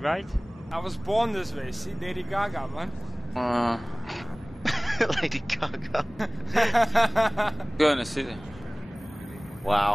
right? I was born this way. See, Lady Gaga, man. Uh, Lady Gaga. go in the city. Wow.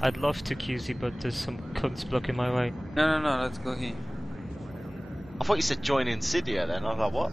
I'd love to QZ, but there's some cunts blocking my way. No, no, no, let's go here. I thought you said join Insidia then. I was like, what?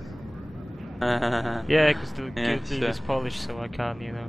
Yeah, because the Yeah, guild sure. is Polish, so I can't, you know.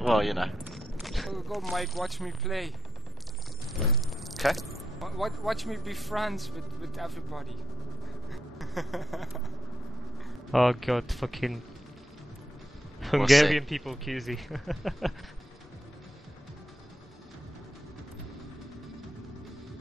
Well, you know. Go, go, Mike. Watch me play. Okay. Wa- Watch, watch me be friends with with everybody. Oh god, fucking Hungarian people QZ.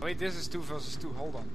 Wait, this is two versus two. Hold on.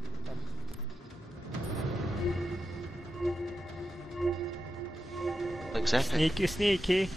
Exactly. sneaky, sneaky.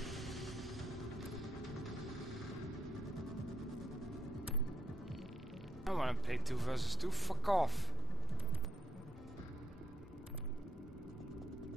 Play two versus two. Fuck off.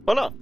Not?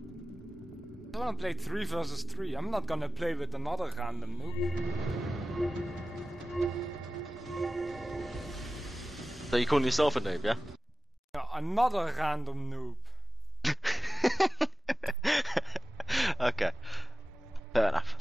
I want to play three versus three. I'm not gonna play with another random noob. So you calling yourself a noob, yeah? No, another random noob. okay. Fair enough.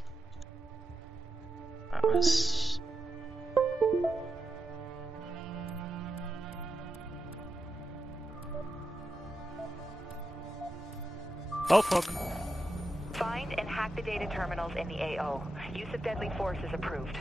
That was. Oh fuck. Find and hack the data terminals in the AO. Use of deadly force is approved.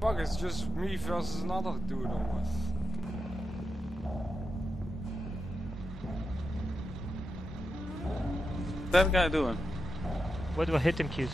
Fuck, it's just me versus another dude or what? that guy doing? Where do I hit him, Qz?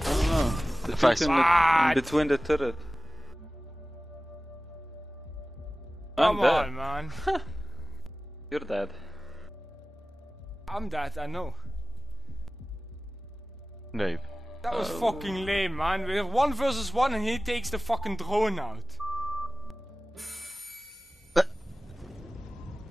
I don't know. The face. dude in, the, in between the turret. Come I'm dead. on, man. You're dead. I'm dead, I know. Noob. That was Oh. fucking lame, man. We're one versus one and he takes the fucking drone out.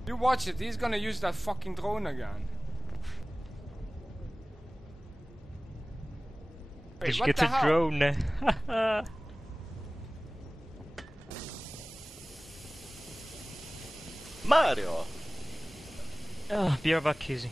You watch it, he's gonna use that fucking drone again. Wait, Did you get the a hell? drone? Mario! Be right back, QZ.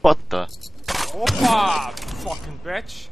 What the? Hoppa! Fucking bitch.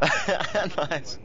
nice.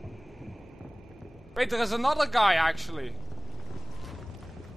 Wait, there is another guy actually.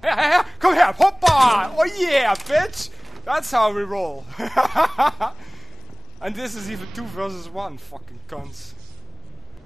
Hey, hey, hey, come here, hoppa! Oh yeah, bitch! That's how we roll. and this is even two versus one, fucking cunts.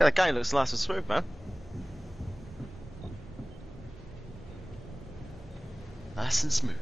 Yeah, that guy looks nice and smooth, man. Nice and smooth.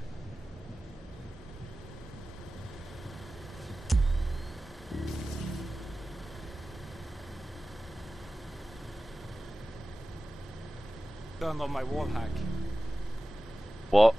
Turned on my wall hack. What?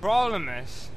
Problem is,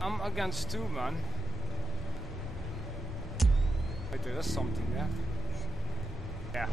I'm against two, man. Wait, there is something there. Yeah.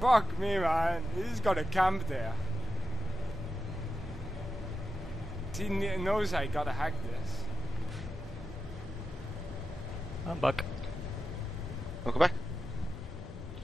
Fuck me, man. He's got a camp there. He kn- knows I gotta hack this. I'm back. Welcome back.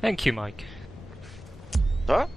Thank you, Mike. Alright?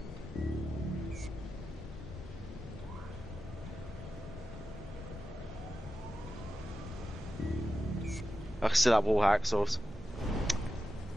I can see that wall hack source.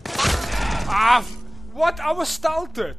Ah, what? I was started.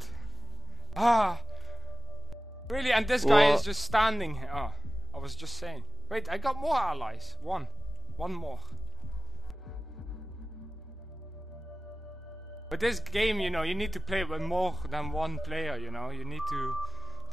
Ah. Really? And this guy is just standing here. Ah, I was just saying. Wait, I got more allies. One. One more. But this game, you know, you need to play with more than one player, you know? You need to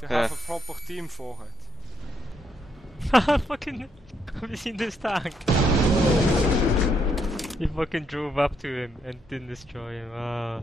to have Yeah. a proper team for it. fucking. Have you seen this tank? He fucking drove up to him and didn't destroy him. Ah,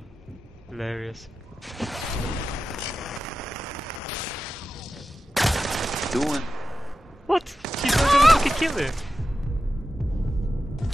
hilarious. Doing. What? He's not gonna fucking kill him.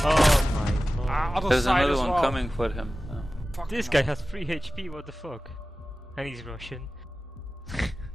Oh my god. Other There's another one well. coming for him. Uh, Fucking This guy has 3 HP, what the fuck? And he's Russian.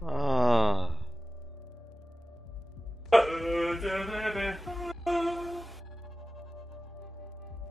Ah.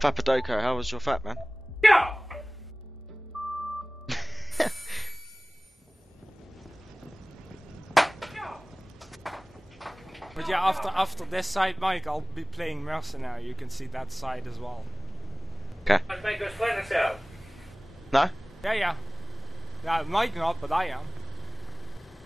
Fapadoko, how was your fat man? Yeah. But yeah, after after this side, Mike, I'll be playing Mercenary. You can see that side as well. Okay. No? Yeah, yeah. Yeah, Mike not, but I am.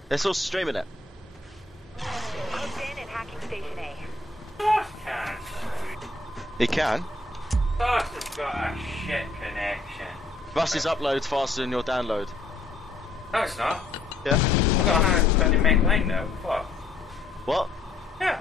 They're still streaming it. Hooked in and hacking Station A. He can. Boss has got a shit connection. Russ's uploads faster than your download. No, it's not. Yeah. I've got 120 meg line now. What? What? Yeah,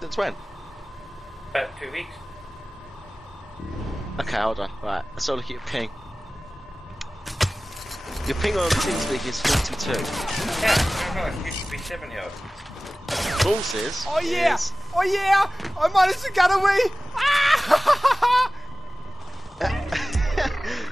Since when? about two weeks. Okay, hold on. Right, let's all look at your ping. Your ping on TeamSpeak is 42. Yeah, no, no, it used to be 70 odd. Balls's Oh yeah! is... Oh yeah! I managed to get away! Ah!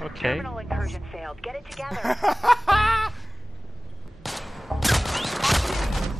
Okay. Terminal incursion failed. Get it together.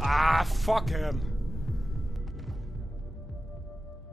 ah, fuck him.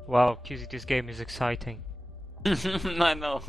Wow, QZ, this game is exciting. I know.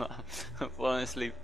I'm falling asleep.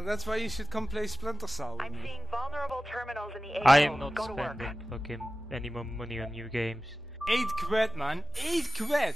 That's why you should come play Splinter Cell I'm me. seeing vulnerable terminals in the AO. I am not Go spending fucking any more money on new games. Eight quid, man. Eight quid!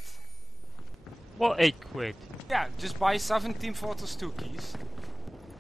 What, 8 quid? Yeah, just buy 17 Fortress 2 keys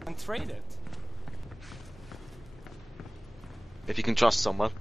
and trade it. If you can trust someone.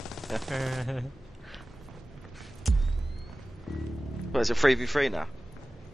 What, is it 3v3 now?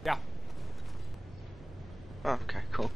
Yeah. Oh, okay, cool.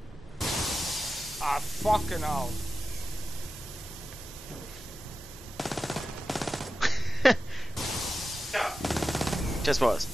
Ah, fucking hell. Just what?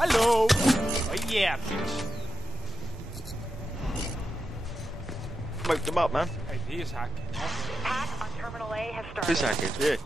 Hello! Oh yeah, bitch. Smoked them up, man. Hey, he is hacking. Hack on Terminal A has started. Who's hacking? Yeah.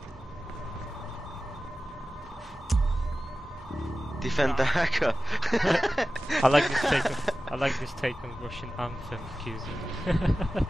Defend the hacker. I like this take on, I like this take on Russian anthem, QZ.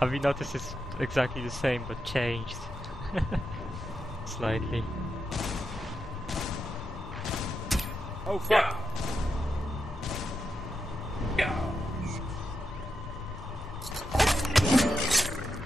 Have you noticed it's exactly the same but changed? Slightly. Oh fuck.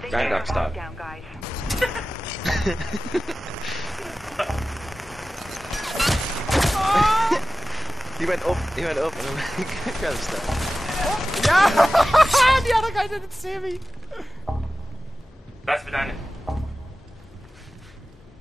They Gang got up style. down, guys. he went up, he went up and then kind of stuff. Yeah! the other guy didn't see me. That's banana.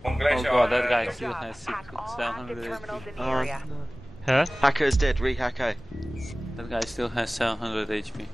One Oh glacier. god, that guy Good still job. has Hack all active 700 terminals HP. in the Oh, area. Huh? Hacker is dead, re-hack A. That guy still has 700 HP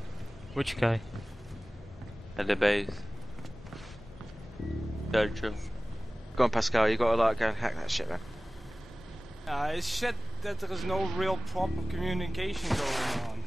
Which guy? at the base. Churchill. Go on, Pascal, you gotta like go and hack that shit, man. Uh, it's shit that there is no real proper communication going on.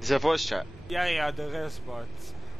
Is there voice chat? Yeah, yeah, there is, but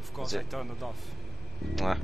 of course I turned it off. Nah.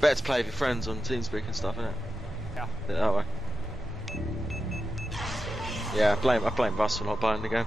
Better to play with your friends on TeamSpeak and stuff, innit? Yeah. Do it that way. Yeah, I blame I blame Russ for not buying the game.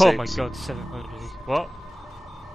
Oh my god, 700. What?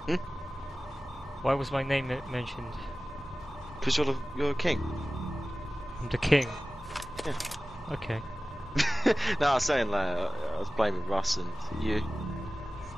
Hmm? Why was my name mentioned? Because you're the you're a king. I'm the king. Yeah. Okay. no, I was saying like I was blaming Russ and you.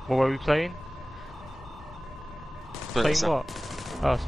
What were we playing? Splinter playing Cell. what? Oh.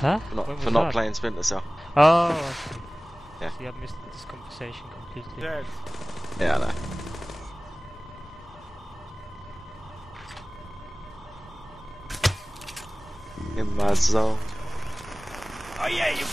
Huh? For not, for not playing Splinter Cell. Oh, I see. Yeah. See, I missed this conversation completely. Dead. Yeah, I know. In my zone. Oh yeah, you.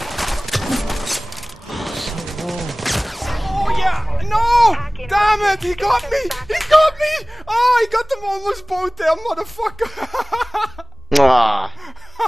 Oh yeah! No! Damn it! He got me! He got me! Oh, I got them almost both there, motherfucker! Ah,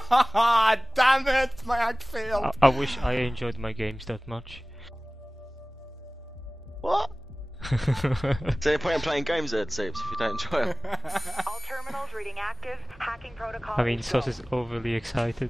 Damn it! My hack failed. I, I wish I enjoyed my games that much. What? So no point in playing games at Soups if you don't enjoy them. All terminals reading active. Hacking protocol. I mean, is Sos is overly excited.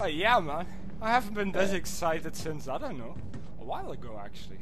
Oh yeah, man. I haven't been this excited since I don't know a while ago actually.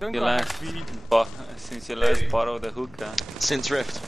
Don't You last, bo- since you last borrowed the hookah. Since Rift.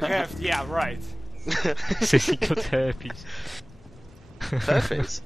Reft, yeah, right. Since he got herpes. Herpes?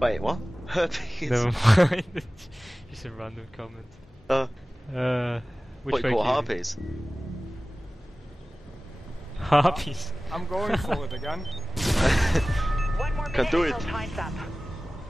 Wait, what? Herpes? Never mind. Just a random comment. Uh, Uh, which what you call harpies? Harpies. I'm going for it again. One more Can minute do until it. time's up.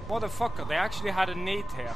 Motherfucker, they actually had a nade here.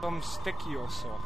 Some sticky or sort.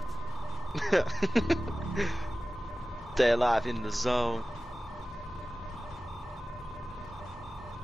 Stay alive in the zone.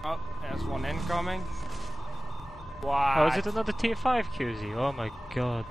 Oh, there's one incoming. Oh, Wow. is it another tier 5 QZ? Oh my god.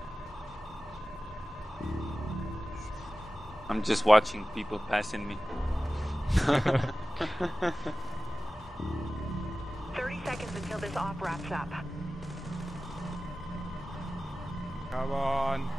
I'm just watching people passing me. 30 seconds until this op wraps up. Come on.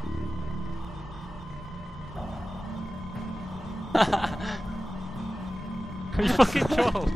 you fucking troll!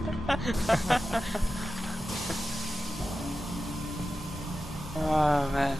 Oh man.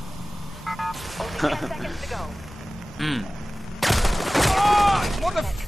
Only 10 seconds to go. Mm. Ah, what the f-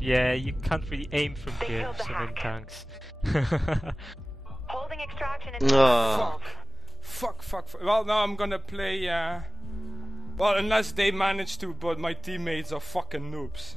yeah, you can't really aim from They here, killed the so many hack. tanks. Holding extraction is Oh. Fuck, fuck, fuck. Well, now I'm gonna play, uh... Well, unless they manage to, but my teammates are fucking noobs.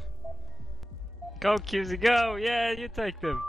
go QZ, go! Yeah, you take them!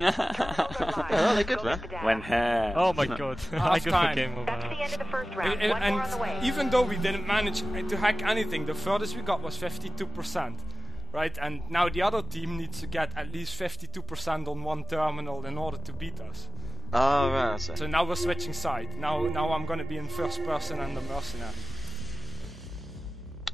Oh, they're good, man. when half. Oh my god, I Half go for time. game over. That's the end of the first round. And, One more on the and way. even though we didn't manage to hack anything, the furthest we got was 52%. Right, and now the other team needs to get at least 52% on one terminal in order to beat us. Oh, right, So now we're switching side. Now, now I'm gonna be in first person and the mercenary.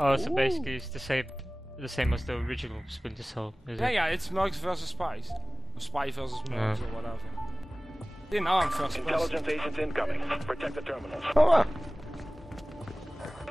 Oh, so basically it's the same, the same as the original Splinter Cell, is Yeah, it? yeah, it's Mercs versus Spies. Or Spy versus Mercs Yeah. or whatever. See, now I'm first person. Intelligence agents incoming. Protect the terminals. Oh, wow.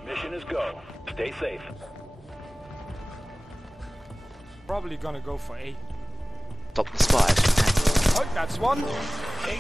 Mission is go. Stay safe. Probably gonna go for A. Stop the spies. Oh, that's one. A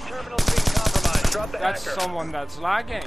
terminal's being compromised. Drop the That's hacker. someone that's lagging.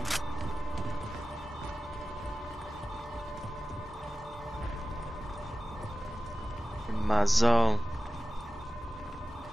In my zone.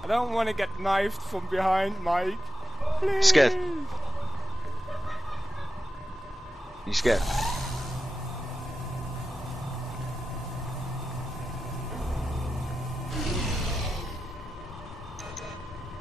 I don't want to get knifed from behind, Mike. Please. Scared. You scared?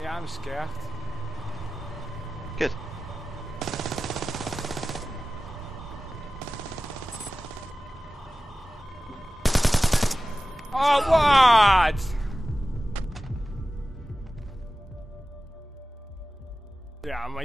Yeah, I'm scared.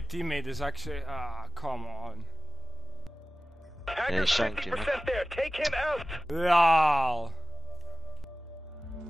Teammate is actually. Ah, come on. Yeah, he shanked 50% there. Take him out. Lol.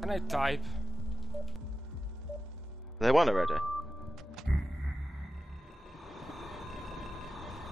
Can I type? They won already.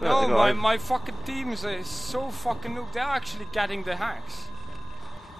No, my, my fucking team is uh, so fucking noob. They're actually getting the hacks.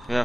Yeah.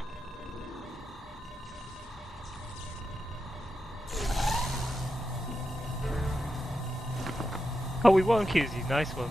Oh, we won't won QZ, nice one.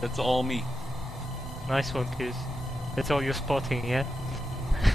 That's all me. Nice one, Kiz. That's all you're spotting, yeah?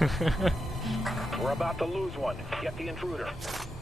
We're about to lose one. Get the intruder.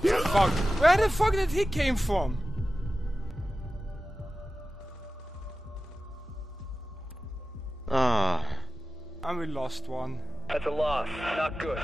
Fuck. Where the fuck did he came from? Ah. And we lost one. That's a loss. Not good.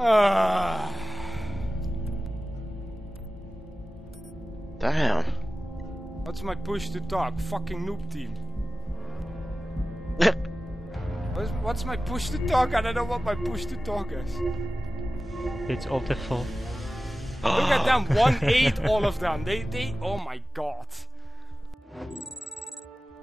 Ah. Damn. What's my push to talk? Fucking noob team. What's, what's my push to talk? I don't know what my push to talk is. It's all their fault. Look at them, 1-8 all of them. They, they, oh my god.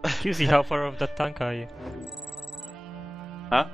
QZ, how far off that tank are you? Huh?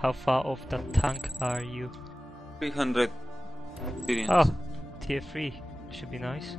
How far off that tank are you? 300 Experience. Oh, tier 3. Should be nice.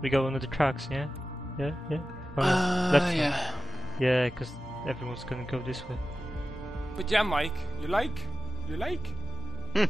We go under the tracks, yeah? Yeah, yeah. Oh, Uh, left side. yeah. Yeah, because everyone's gonna go this way. But yeah, Mike, you like? You like? Hmm.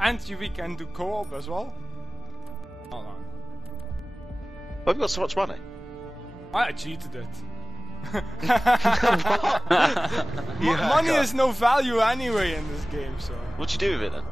And you, we can do co-op as well. Hold on. Why have you got so much money? I cheated it. You Mo- Money hacker. has no value anyway in this game, so What'd you do with it then?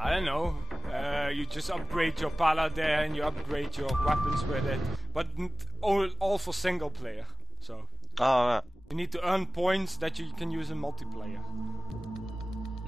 I don't know. Uh, you just upgrade your pala there and you upgrade your weapons with it, but all, all for single player. So Oh, right. you need to earn points that you can use in multiplayer.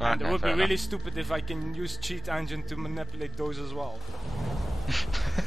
And it would be fair really stupid if I can use cheat engine to manipulate those as well.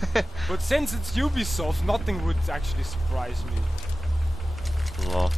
Enough. But since it's Ubisoft, nothing would actually surprise me. Lol.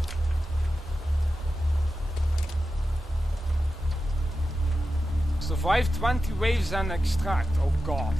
Survive 20 waves and extract. Oh god.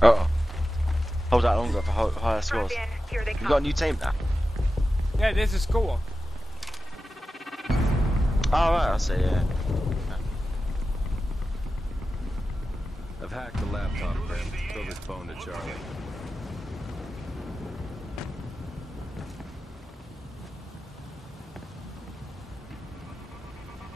Uh oh. Hold that longer for higher scores. Drop in. Here they You got a new team now? Yeah, this is co-op. Oh, right, I see, yeah. I've hacked the laptop, Grim. Throw this phone to Charlie.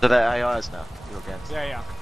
So they're AIs now, you're against. Yeah, yeah.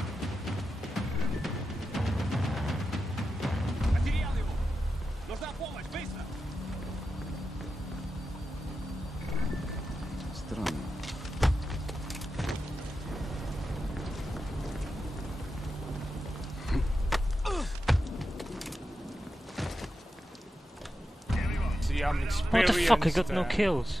I'm What the fuck? I got no kills.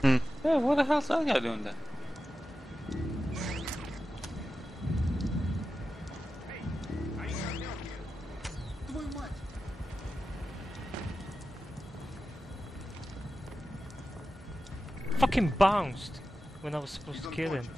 Hmm. Yeah, what the hell's that guy doing there? Fucking bounced when I was supposed to kill him.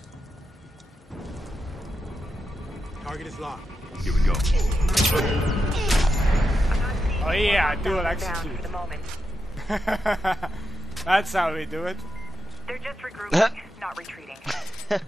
Target is locked. Oh yeah, dual Bound execute. for the moment. That's how we do it. They're just regrouping, not retreating.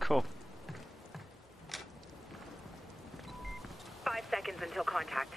Cool. Five seconds until contact.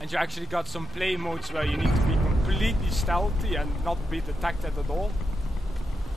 And you actually got some play modes where you need to be completely stealthy and not be detected at all.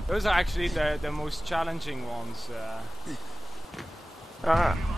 Those are actually the, the most challenging ones. Uh, Ah.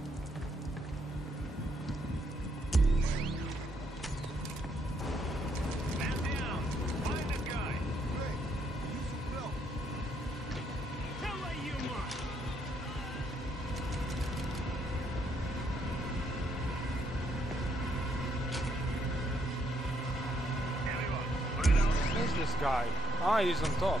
Guy? Ah, he's on top.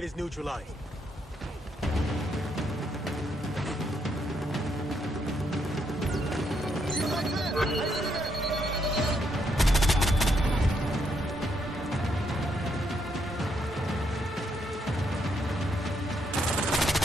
Target is neutralized.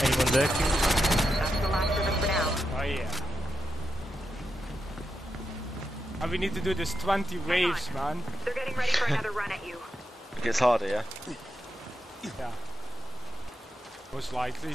Anyone there? Q? That's the last of them for now. Oh yeah. And we need to do this 20 waves, man. They're getting ready for another run at you. It gets harder, yeah? Yeah. Most likely.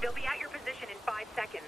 They'll be at your position in five seconds.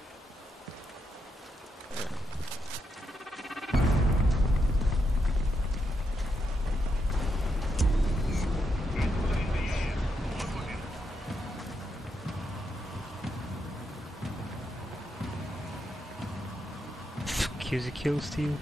Q's a kill steal.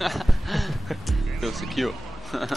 Still secure.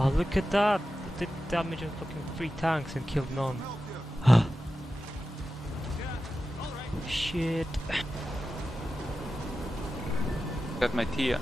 Oh, look at that! They did damage on fucking three tanks and killed none. Shit. Got my Tia.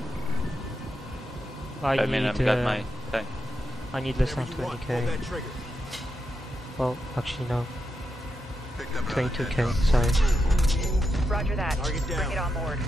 I, I, need, mean, I've uh, got my tank. I need less than Whatever you want, pull 20k. that trigger. Well, actually no. 22k, sorry. Roger that. Bring it on board.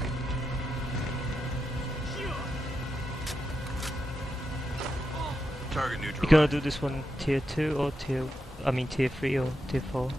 Target You neutralized. gonna do this one tier 2 or tier... I mean tier 3 or tier 4? How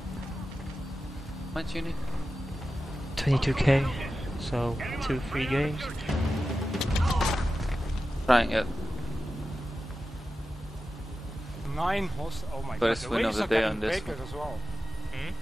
much you need? 22k. So, 2 free games. Trying it. Nine host. Oh my First god. The win of the day on this bigger as well. Hmm?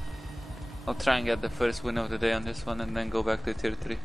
I'll try and get the first win of the day on this one and then go back to tier 3.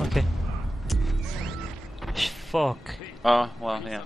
Okay. Fuck. Oh, well, yeah.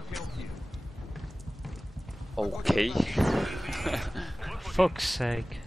Okay. Fuck's sake.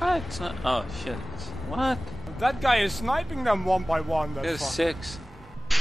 ah, it's not. Oh, shit. What? That guy is sniping them one by one. That There's fuck. six.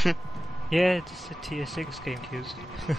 Yeah, it's a tier 6 game queues.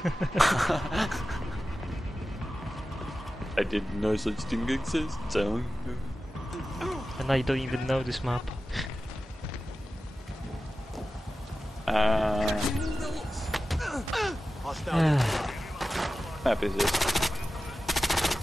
I didn't know such thing exists, so. and I don't even know this map. Uh, Hostile. map is this?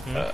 Hmm? Uh,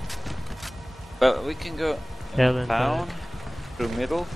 well, we can go Hell down through middle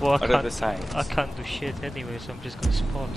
Well, I can't, the sides. I can't do shit anyway, so I'm just gonna spot.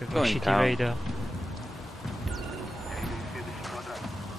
With my Going shitty down. radar.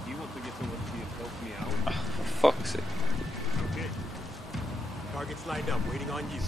You want to get someone to help me out? For fuck's sake. Okay. Targets lined up, waiting on you.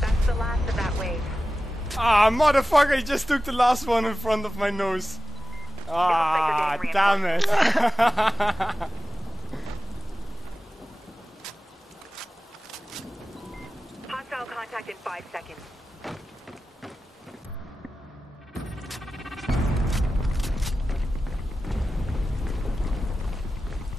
That's the last of that wave. Ah, motherfucker! He just took the last one in front of my nose. Ah, damn it!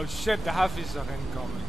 oh shit, the heavies are incoming.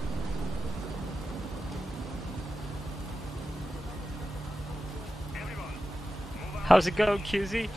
How's it going, QZ?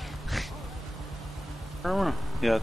Yeah.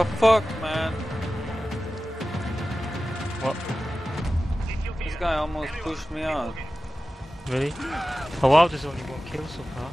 The fuck, man? What? This guy almost pushed me out. Really? Oh wow, there's only one kill so far.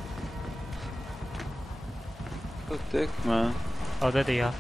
Good dick, man. Oh, there they are.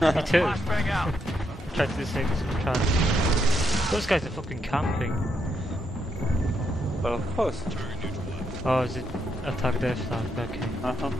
Me too. Try to disable some trans. Those guys are fucking camping. Well, of course. Oh, is it attack their flag? Okay. Uh huh.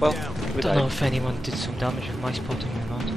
Well, down. we Don't know if anyone did some damage with my spotting or not.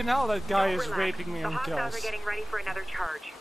Fucking hell, that guy Don't is relax. raping me the on kills. are getting ready for another charge.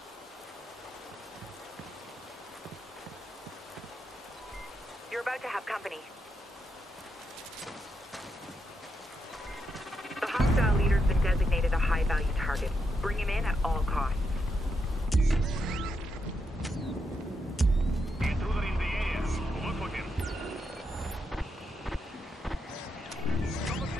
You're about to have company. The hostile leader's been designated a high-value target. Bring him in at all costs.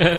Oh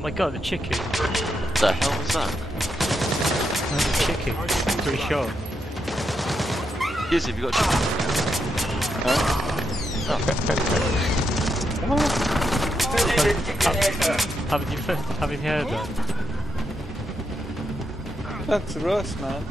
my god, the chicken. What The hell was that? Oh, the chicken. Pretty sure. Yes, have you got Haven't you, haven't you heard that? That's Russ, man.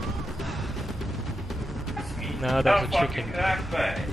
No, that was a chicken. crackbait.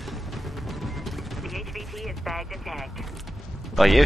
The HVT is bagged and tagged. By you?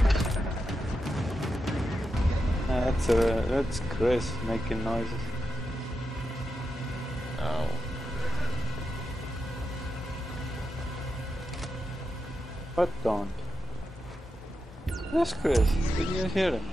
Uh, that's uh, that's Chris making noises. Oh. What don't? That's Chris. Did you hear him?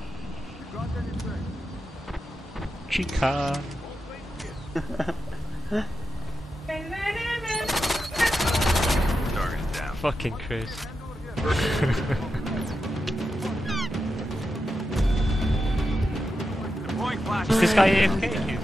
Chica. Fucking Chris. Is this guy AFK? Is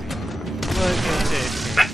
Well, yeah, he's AFK.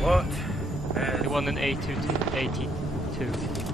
What? He won an A2 to 82.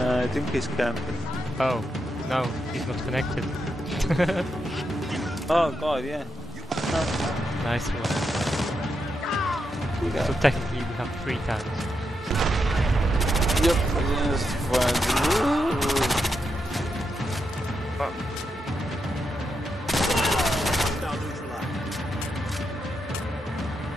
Uh, I think he's camping. Oh, no, he's not connected. Oh god, yeah. nice one. So technically we have three times. Yep,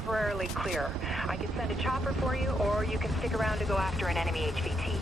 temporarily clear. I can send a chopper for you, or you can stick around to go after an enemy HVT.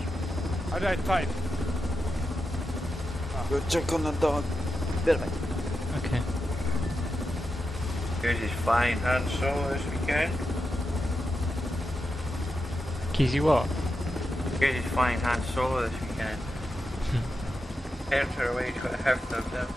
How did I type? Go ah. check on the dog. Okay. Here's his flying Han Solo this weekend. Kizzy what? Here's his flying Han Solo this weekend. Enter away to a heft of them.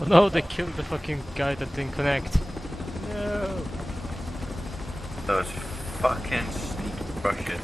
Oh no, they killed the fucking guy that didn't connect. No. Those fucking sneak Russians.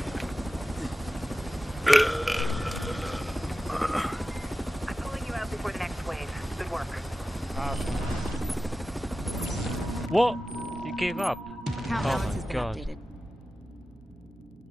I'm pulling you out before the next wave. Good work. What? You gave up? Count Oh balance my has been God. updated.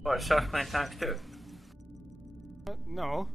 What, South Plain Tanks too? Uh, no.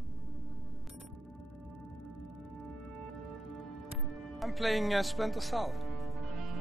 I'm playing uh, Splinter Cell.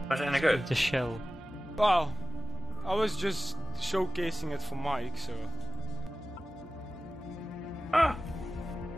Was it any good? The shell. Well, I was just showcasing it for Mike, so. Ah,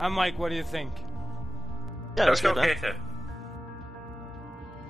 And Mike, what do you think? Yeah, that's good, huh? showcase it.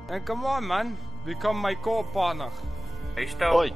And come on, man, become my co-partner. Are you still, Oi.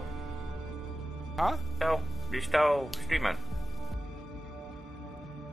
Huh? still, are you still streaming?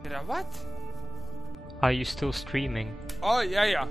Did I what? Are you still streaming? Oh yeah, yeah.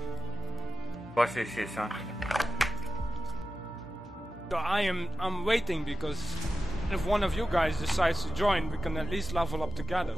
What's this shit, son? So I am I'm waiting because if one of you guys decides to join, we can at least level up together.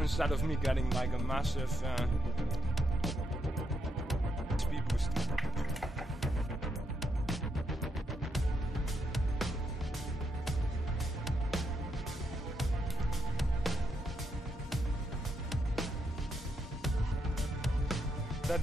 Instead of me getting like a massive uh,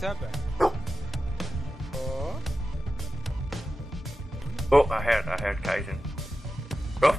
Happened. Oh. Oh, I heard, I heard Kaizen. Oh,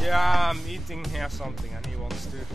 Yeah, I'm eating here something and he wants to.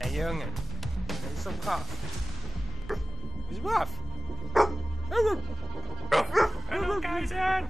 hey jongen, hij is zo braaf. Hij is braaf. Hallo Keizer!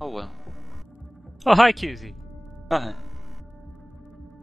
Oh well. Oh, hi, QZ. Ah,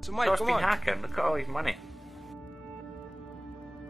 So Mike, Josh come been on. hacking. Look at all his money.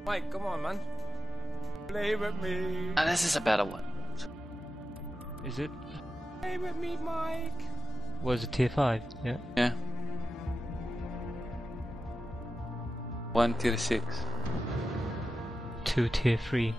Mike, come on man. Play with me. and this is a better one. Is it? Play with me, Mike. Was it tier 5? Yeah. Yeah. One tier six. 2 tier 3.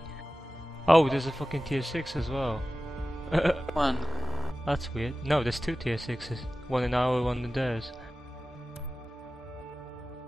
Oh, there's a fucking tier 6 as well. One. That's weird. No, there's two tier 6s. One in our, one in theirs.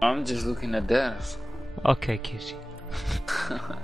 I'm just looking at theirs. Okay, QZ.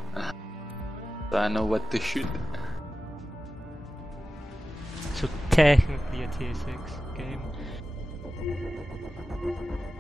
So I know what to shoot. So technically a tier 6 game.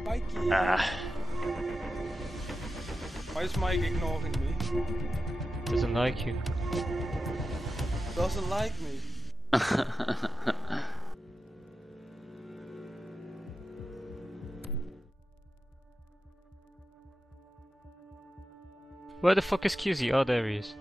Mikey. Ah. Why is Mike ignoring me? Doesn't like you. Doesn't like me. Where the fuck is QZ? Oh, there he is.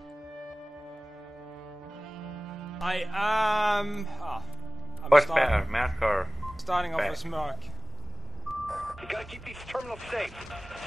I am. Ah, I'm What's starting, better, Merc or... starting off Better. as Merc. You gotta keep these terminals safe.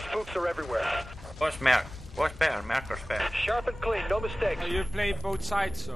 Spooks are everywhere. What's Merc? What's better, Merc or Spec? Sharp and clean, no mistakes. Oh, you play both sides, so.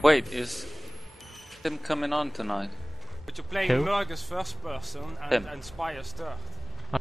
Wait, is Tim coming on tonight? But you're playing Who? Merc as first person and, Him. and Spy as third. I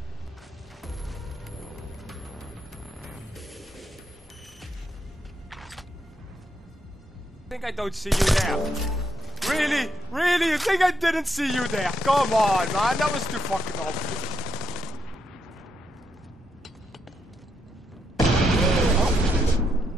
think I don't see you there. Really? Really? You think I didn't see you there? Come on, man. That was too fucking obvious.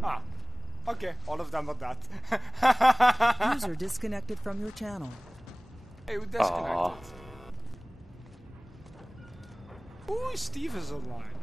Ah. Okay, all of them are that. User disconnected from your channel. Hey, who disconnected? Ooh, Steve is online.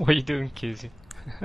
What are you doing,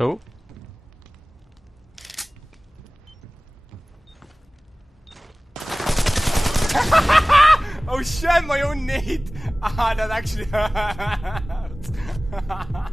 oh? Oh shit, my own nade! Ah, that actually hurt.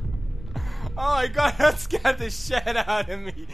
oh my god, that scared the shit out of me.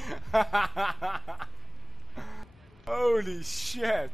Holy shit.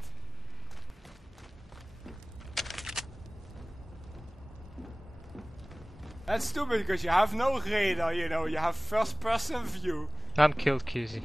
That's stupid because you have no radar, you know, you have first person view. I'm killed, QZ.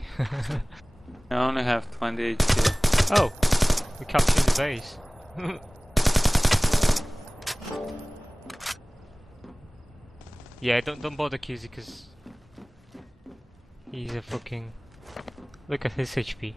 I only have 28 kills. oh, we captured the base. Yeah, don't don't bother Kuzi, because he's a fucking. Look at his HP.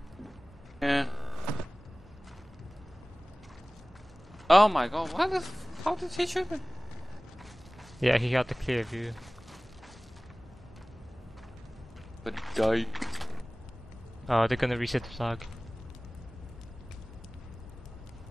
yeah. Oh my god! What is? How did he shoot me? Yeah, he got the clear view. But died. Oh, they're gonna reset the flag.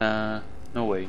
Uh, no way.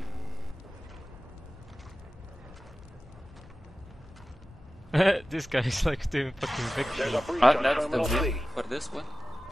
This guy is like doing fucking There's victory. a breach Ah, on that's the Terminal win for this one.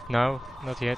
No, not yet.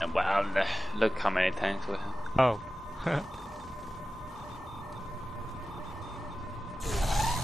Uh, Well, uh, look how many tanks we have. Oh.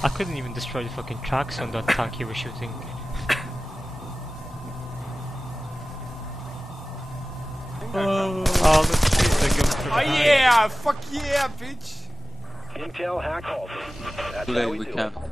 I couldn't even destroy the fucking tracks on that tank he was shooting. Oh, oh look, they're going for Oh eye. yeah! Fuck yeah, bitch! Intel hack halted. That's Too how we we do can't. it.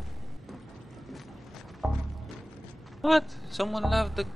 What? Someone left the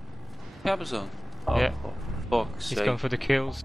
cap zone. Oh, Yeah. for fuck's He's sake. going for the kills.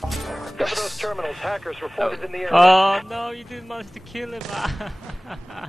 Cover those terminals. Hackers reported in the area. Oh no, you didn't manage to kill him.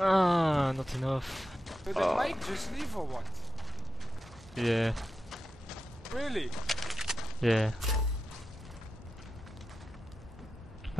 Ah, not enough. Did Oh. the Mike just leave or what? Yeah, Really? yeah.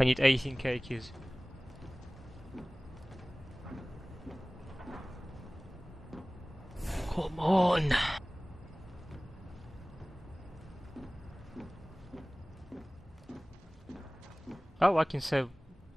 I need 18 KQs. Come on! Oh, I can sell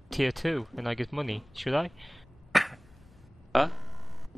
tier 2 and I get money. Should I? Huh?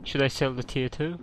Should I sell the tier 2?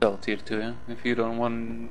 Sell tier 2, yeah? If you don't want...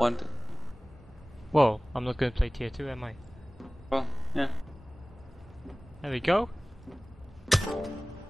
Want... Well, I'm not gonna play tier 2, am I? Well, yeah. There we go.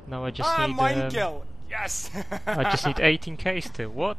Now I just ah, need. mine um, kill! Yes! I just need 18k still. What?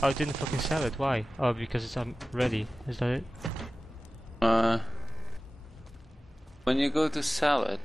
Oh, I didn't fucking sell it. Why? Oh, because it's um, ready. Is that it? Uh... When you go to sell it...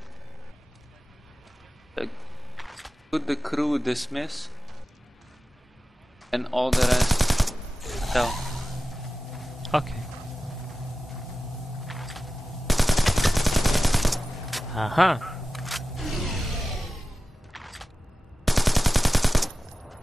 Like, put the crew dismiss... And all the rest... Sell. Okay. Aha.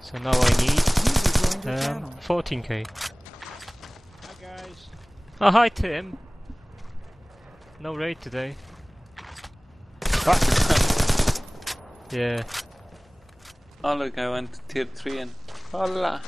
So now I need User joined your um, 14k. Hi guys. Oh, hi Tim. No raid today. Yeah. Oh look, I went to tier 3 and... Hola!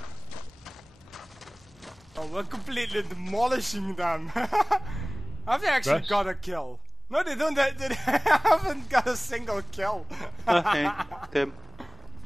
Oh, we're completely demolishing them. Have they actually Rush. got a kill? No, they don't. They, they haven't got a single kill. Okay, Tim.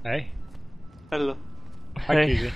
Hey. Hello. Hi, Hey. Kizzy.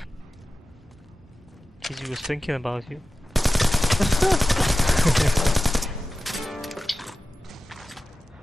Kizzy was thinking about you.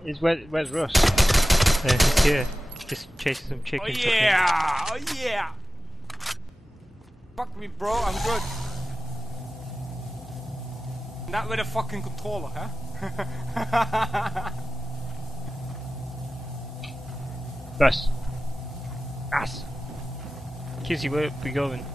Is where, where's Russ? Uh, he's here. Just chasing some oh chickens. I think. yeah! Oh yeah! Fuck me, bro. I'm good. Not with a fucking controller, huh? Russ. Ass. Kizzy, where we going?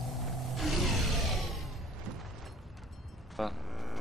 Well,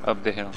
up the hill.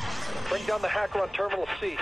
Bring down the hacker on Terminal C.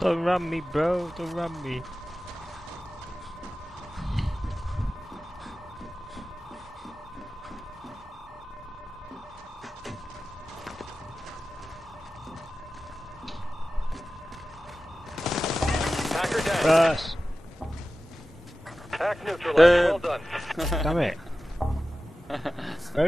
Don't run me, bro. Don't run me.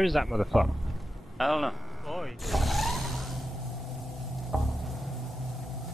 Is that motherfucker? I don't know. Oi.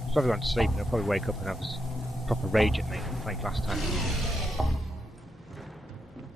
He's probably gone to sleep and he'll probably wake up and have his proper rage at me like last time.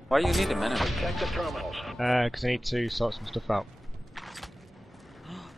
Why do you need him anyway? Check the terminals. Uh, because I need to sort some stuff out.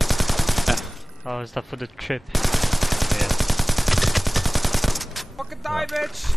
Oh, is that for the trip? Fucking die, bitch!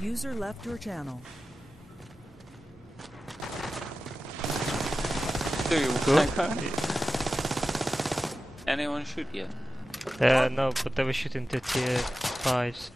User left your channel. you want. Anyone shoot yet? Uh, no, but they were shooting the tier 5s.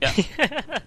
Yeah.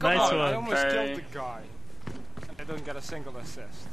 nice on, one. I almost Very... killed the guy. And I didn't get a single assist.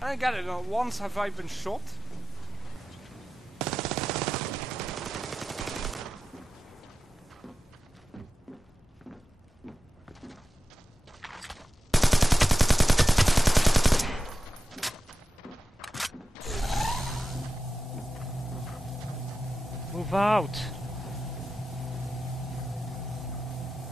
I got it. Once have I been shot?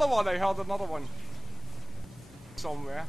Another one. I heard another one somewhere.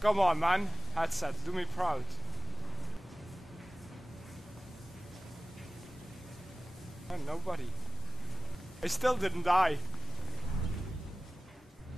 Come on, man. Headset, do me proud. Oh, nobody. I still didn't die.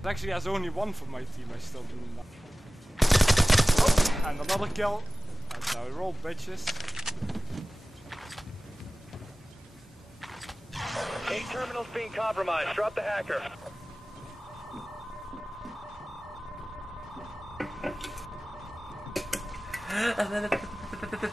Actually has only one for my team. I still didn't die. Oh, and another kill. That's how I roll, bitches. Terminal's being compromised. Drop the hacker.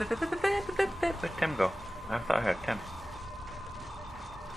Where'd Tim go? I thought I heard Tim.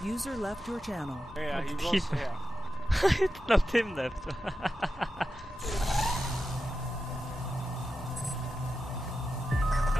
User left your channel. Yeah, he What was the- here. it's not him left.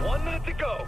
One minute to go.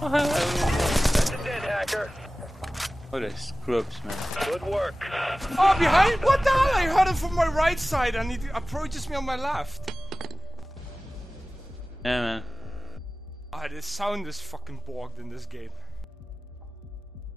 That's a dead hacker. What a scrubs, man. Good work. Oh, behind? What the hell? I heard him from my right side and he approaches me on my left. Yeah, man. Ah, the sound is fucking bogged in this game.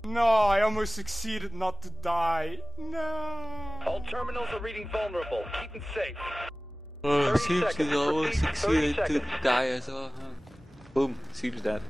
No, I almost succeeded not to die. No. All terminals are reading vulnerable. Keep them safe. Oh, 30 seems to almost Proceed. 30 succeeded to die as well. Boom, seems that.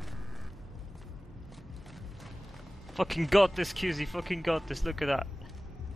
Fucking got this, QZ, fucking got this, look at that.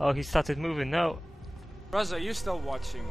Oh, he started moving, no. Reza, are you still watching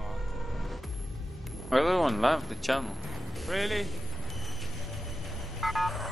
or? Everyone left the channel. Really?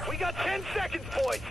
We got 10 seconds, boys.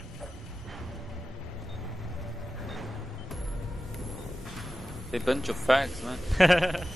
They bunch of fags, man.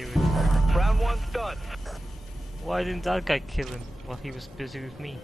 Round one's done. Why didn't that guy kill him while he was busy with me?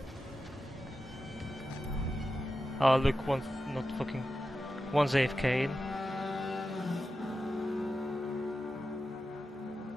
Oh, look, one's not fucking. One's AFK in.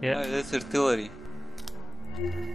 Yeah. Oh, that's artillery.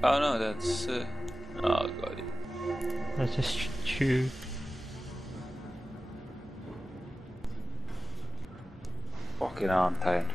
Oh no, that's. Uh... Oh god. That's just true. Fucking hell, I'm tired.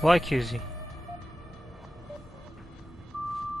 Why QZ?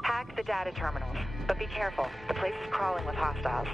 Hack the data terminals, but be careful. The place is crawling with hostiles.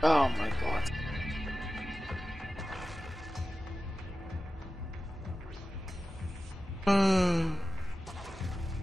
Oh my god.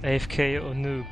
AFK or noob?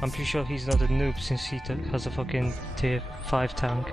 I'm pretty sure he's not a noob since he has a fucking tier 5 tank.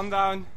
One down.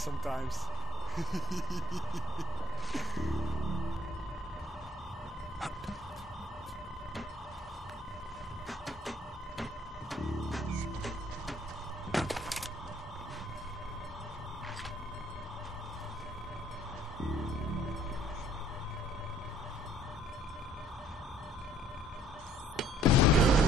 sometimes.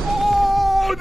Oh,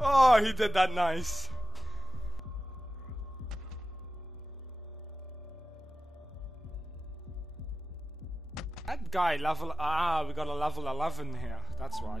oh, he did that nice. Guy level ah, we got a level 11 here. That's why.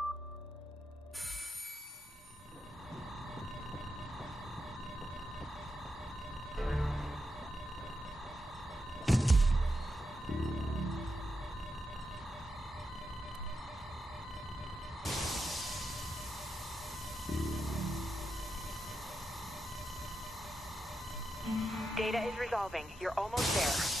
Data. You're almost there.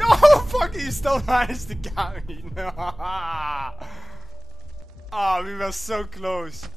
Oh! He still managed to get me. No. Ah, we were so close.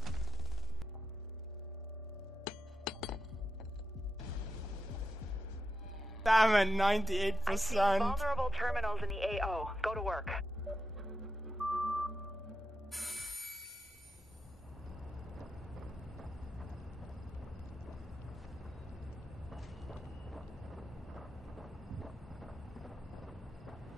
Damn it, ninety-eight I see percent. vulnerable terminals in the AO. Go to work.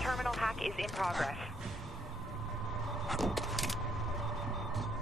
Terminal hack is in progress.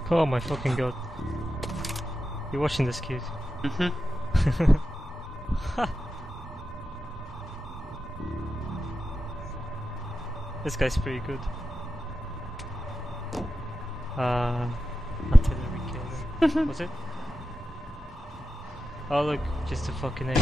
Oh my fucking god. You're watching this kid. Mm-hmm. This guy's pretty good. Uh, artillery killer. Was it? Oh look, just a fucking AK.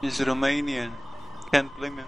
He's Romanian. Can't blame him.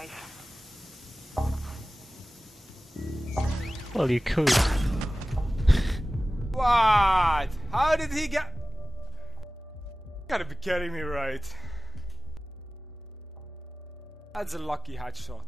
Guys. Well, you could. What? How did he get? Gotta be kidding me, right? That's a lucky headshot.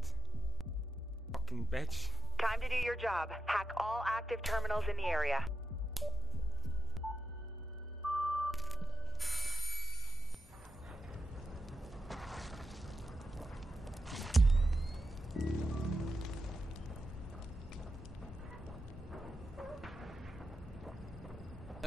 Fucking bitch. Time to do your job. Hack all active terminals in the area.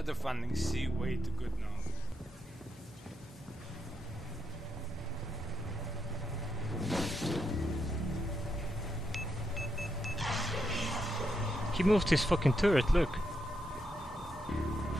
That funding C way too good now. He moved his fucking turret, look.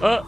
Uh!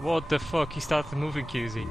What the fuck? He started moving QZ.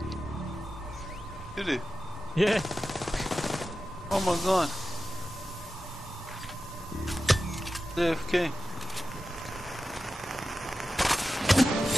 Did he? Yeah! Oh my god. JFK.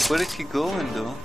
Where is he going though?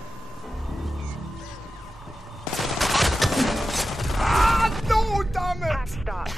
Ah, no, damn it! Stop.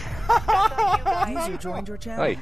That's on. User joined your channel. Hey,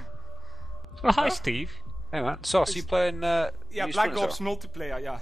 Oh, hi Steve. hey man. Sauce, you playing uh, Yeah, new Black Splinter Ops multiplayer, yeah.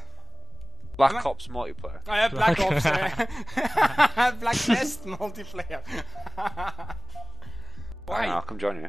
Black Am I- Ops multiplayer. I have Black, Black- Ops. uh, Black Nest multiplayer. Why? I'll come join you.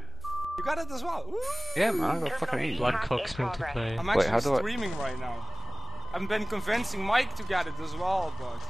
You got it as well. Ooh. Yeah, man. I got Terminal fucking easy. Black- Black Cox in progress. multiplayer. I'm Wait, actually how do I- right now. I've been convincing Mike to get it as well, but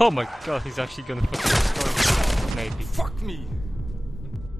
Oh my god, he's actually gonna fucking destroy me. Maybe. fuck me.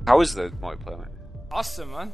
How is the multiplayer? Mate? Awesome, man.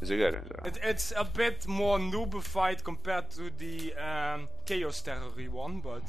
Is it good? Is it? It, it's a bit more noobified compared to the um, Chaos Theory one, but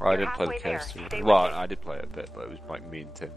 Well, I didn't play the. Chaos Stay 3. Well. I did play it a bit, but it was like me and Tim.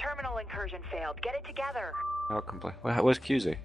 Terminal incursion failed. Get it together. I can play. Where, where's QZ?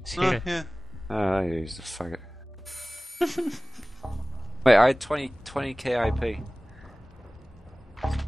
It's Oh, yeah. Oh, yeah, he's a faggot. Wait, I had 20, 20 KIP.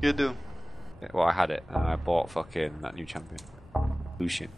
You do. Yeah, well, I had it, and I bought fucking that new champion. Lucian.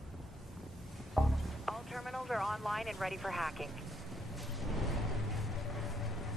All terminals are online and ready for hacking.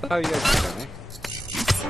Oh, yeah, good, me.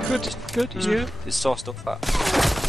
Good, good, you. Is Sauce stuff that?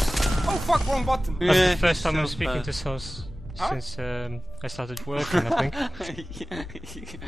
Oh fuck, wrong button. That's Yeah, the first time I'm speaking bad. to Sauce Huh? since um, I started working, I think.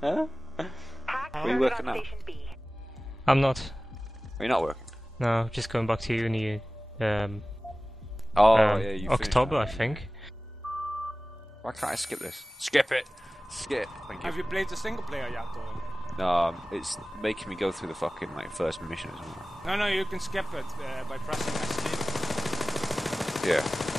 huh? Are you working on now? station B. I'm not. Are you not working? No, just going back to uni. Um, Oh, um, yeah, you October, I think. Why can't I skip this? Skip it! Skip! Thank you. Have you played the single player yet, or? No, um, it's making me go through the fucking like first mission as well. No, no, you can skip it uh, by pressing escape. Yeah.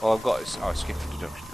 All I've got is oh, skip the deduction.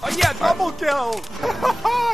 Oh yeah, double kill!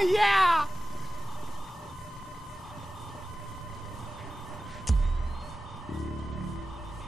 yeah!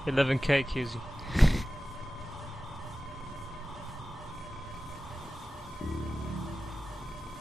Eleven K QZ.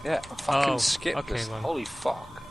Yeah, I fucking Oh, skip okay, this. then. Holy fuck.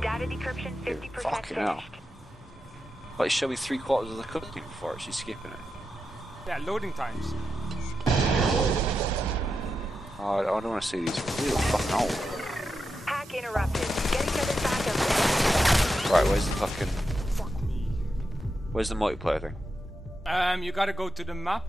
Data decryption 50% Fucking hell. finished. Like, show me three quarters of the cutscene before actually skipping it. Yeah, loading times. Oh, I I don't want to see these. These are fucking old. Hack interrupted. Get each other's back up there. Right, where's the fucking. Fuck me. Where's the multiplayer thing? Um, you gotta go to the map.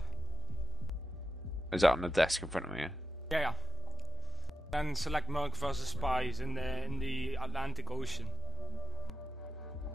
Is that on the desk in front of me? Yeah. Yeah, yeah. Then select Merc versus Spies in the in the Atlantic Ocean.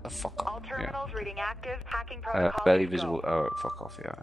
The fuck off. All terminals reading active. Hacking Uh, protocol. barely is go. visible. Oh, fuck off, yeah.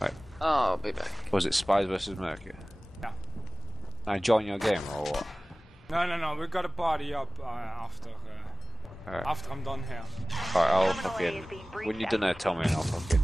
Right. Oh, I'll be back. Was it Spies versus Mercury? Yeah. I join your game or what? No, no, no. We gotta party up uh, after uh, Alright. after I'm done here. Alright, I'll Terminal A fucking. When you're done there, tell me and I'll fucking.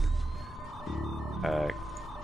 Uh,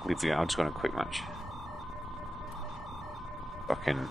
leave the. I'll just go on a quick match. Fucking.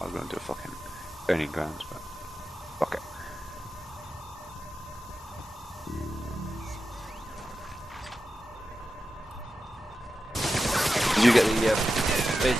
I was gonna do a fucking. Burning grounds, but. Fuck it. Did you get the. Um, bid?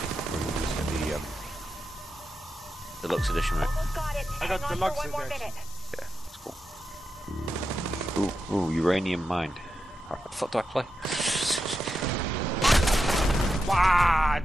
the. Um, deluxe edition, right? Almost got it. I got on deluxe for one more edition. minute. Yeah, that's cool. Ooh, ooh, uranium mine. Alright, what fuck do I play? What?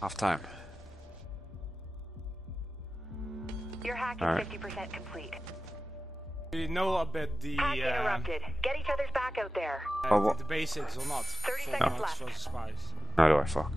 Half time. Your hack is Alright. 50% complete. We know a bit the Hack uh, interrupted. Get each other's back out there. uh, Oh, the, what- the basics or not. 30 for seconds Mercs left. versus How do I fuck?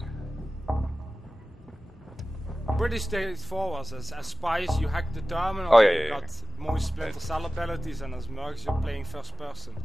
Pretty straightforward. As, as spies, you hack the terminal. Oh, yeah, you yeah, got most Splinter Cell abilities, and as mercs, you're playing first person.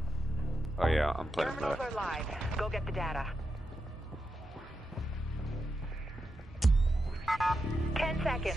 Oh yeah, I'm playing Terminals that. are live. Go get the data. Ten seconds.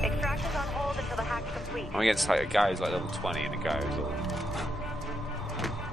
Extraction's on hold until the hack's complete. I'm against like a guy who's like level 20 and a guy who's level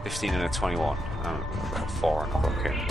15 and a 21. Um, I've got four and a fucking.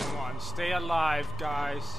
Come on, stay alive, guys.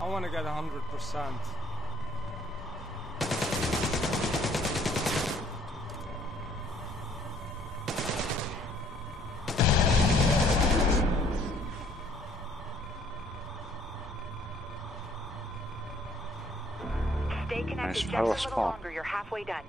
I want to get 100%. Stay connected Nice. just a little longer. You're halfway done.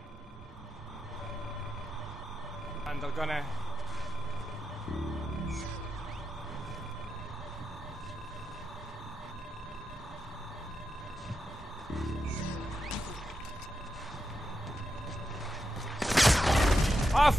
And they're gonna.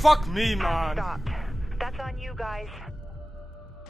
Fuck me, man. Stop. That's on you guys.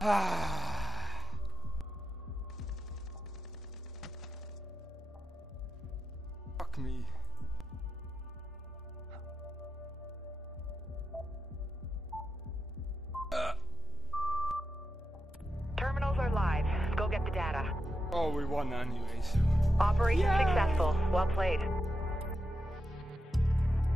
Ah.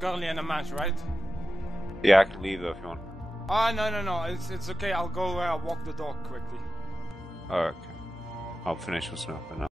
Currently in a match, right? Yeah, I can leave though if you want. Ah, no, no, no. It's, it's okay. I'll go uh, walk the dog quickly. Oh, okay. I'll finish with snuff and